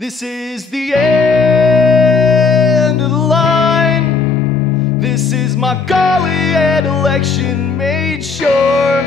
This is the end of the line. This is my golly and election made sure.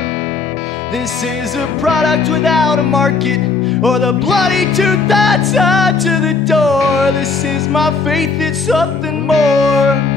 This is a product without a market or the bloody that's tied to the door. This is my faith, it's something more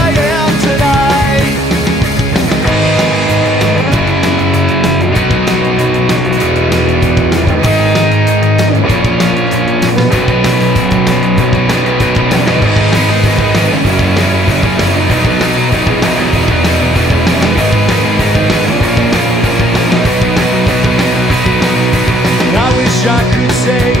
I could say.